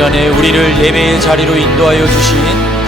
시간에 우리를 예배의 자리로 인도하여 주신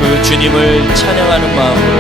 그 주님을 찬양하는 마음으로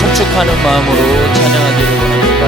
송축하는 마음으로 찬양하기를 원합니다.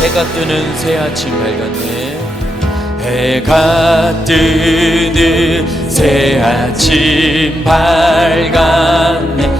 해가 뜨는 새 아침 밝았네 해가 뜨는 새 아침 밝았네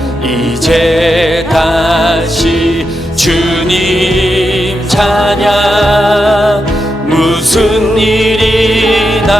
이제 다시 주님 찬양? 무슨 일이나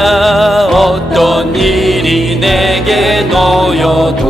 어떤 일이 내게 놓여도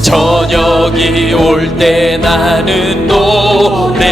저녁이 올 때 나는 노래해.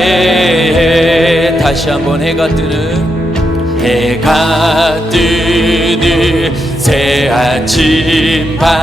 다시 한번 해가 뜨는 해가 뜨는 새 아침 밝았네.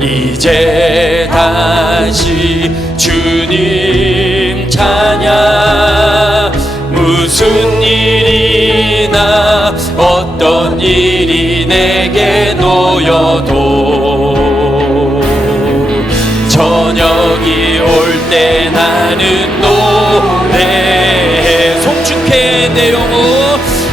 이제 다시 주님 찬양. 무슨 일이나 어떤 일이 내게 놓여도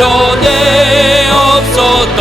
전에 없었던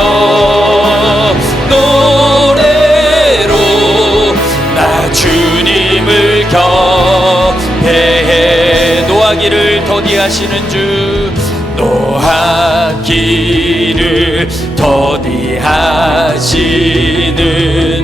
노래로 나 주님을 경배해 노하기를 더디하시는 주 노하기를 더디하시는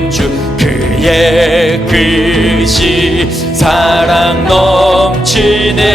주 그의 끝이 사랑 넘치네.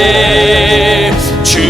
주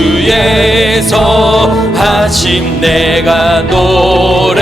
에서 하심 내가 노래하리.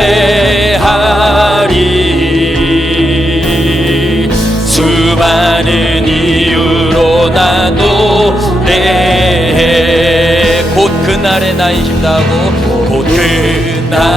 수많은 이유로 나 노래해 곧 그날에 나의 힘 다하고 곧 그날에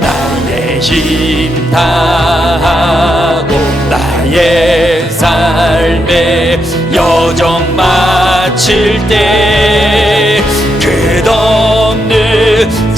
나의 힘 다하고 나의 삶의 여정 마칠 때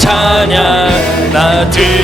찬양 나 드리리라.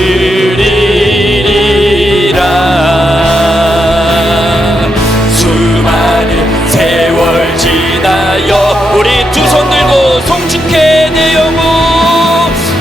수많은 세월 지나여 우리 두 손 들고 송축해 내 영혼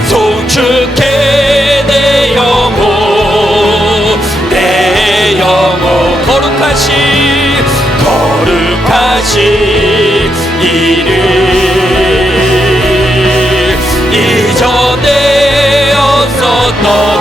송축해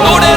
노래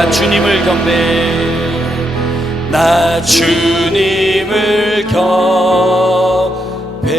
나 주님을 경배해 나 주님을 경배해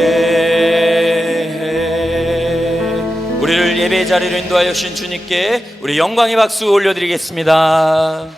우리를 예배 자리로 인도하여 주신 주님께 우리 영광의 박수 올려드리겠습니다.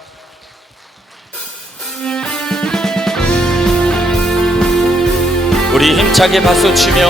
우리 힘차게 박수 치며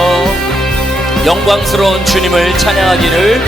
영광스러운 주님을 찬양하기를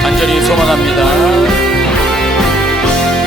간절히 소망합니다.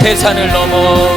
대산을 넘어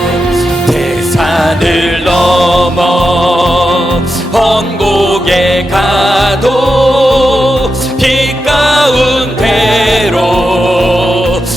대산을 넘어 헌곡에 가도 빛 가운데로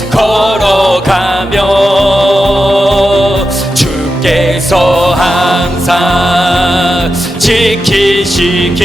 걸어가며 주께서 항상 지키시기로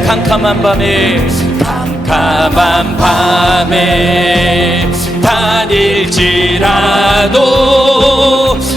캄캄한 밤에 캄캄한 밤에 다닐지라도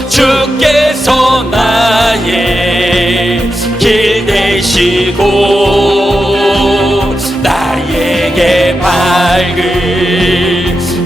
주께서 나의 길 되시고 나에게 밝은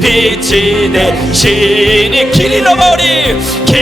빛이 되시니 길 잃어버린 길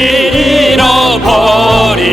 잃어버린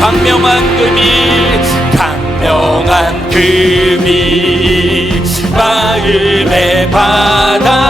강명한 금이 강명한 금이 마음의 바다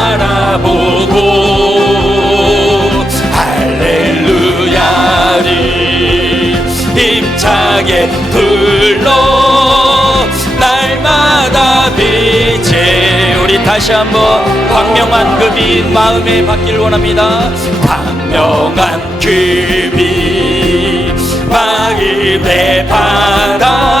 다시 한번 광명한 금이 마음에 받길 원합니다. 광명한 금이 마음에 바다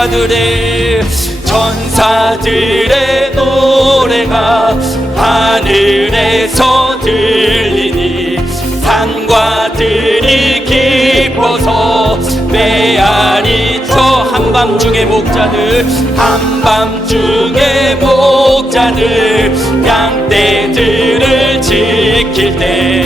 천사들의 천사들의 노래가 하늘에서 들리니 산과 들이 기뻐서 메아리 쳐 한밤중의 목자들 한밤중의 목자들 양떼들을 지킬 때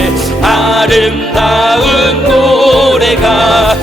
아름다운 노래가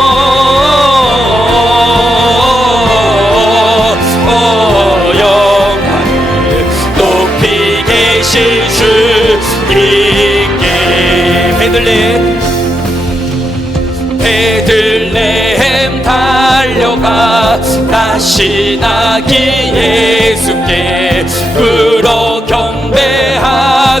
나기 예수께 불어 경배합시다.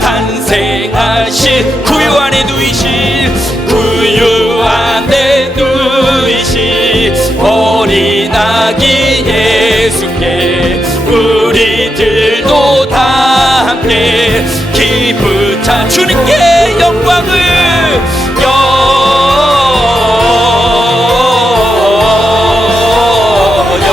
탄생하신 구유 안에 누이신 구유 안에 누이신 어린 아기 예수께 우리들도 다 함께 기쁘자 주님께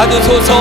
받으소서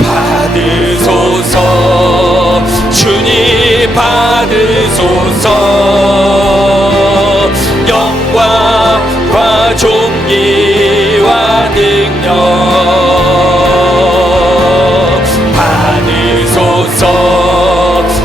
받으소서. 주님 받으소서. 영광과 존귀와 능력. 받으소서.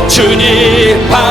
주님 받으소서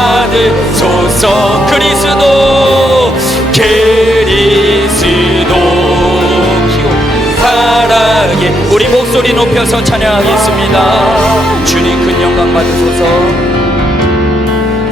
우리 목소리 높여서 찬양하겠습니다. 주님 큰 영광 받으소서.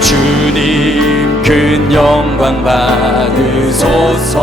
주님 큰 영광 받으소서.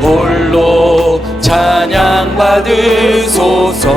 홀로 찬양 받으소서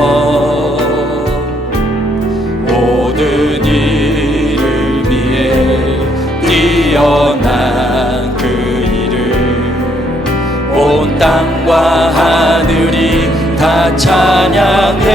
찬양해.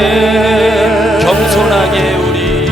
겸손하게 우리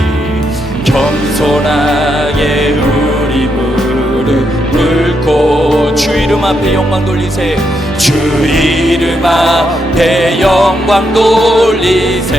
겸손하게 우리 무릎 꿇고 주 이름 앞에 영광 돌리세. 주 이름 앞에 영광 돌리세.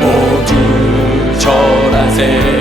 모두 절하세.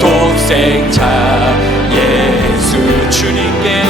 독생자 예수 주님께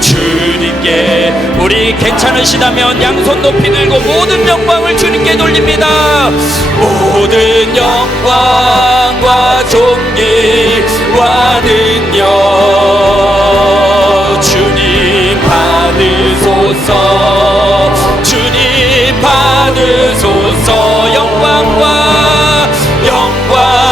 주님께 우리 괜찮으시다면 양손 높이 들고 모든 영광을 주님께 돌립니다. 모든 영광과 존귀와 능력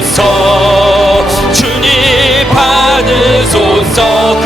받으소서 주님 받으소서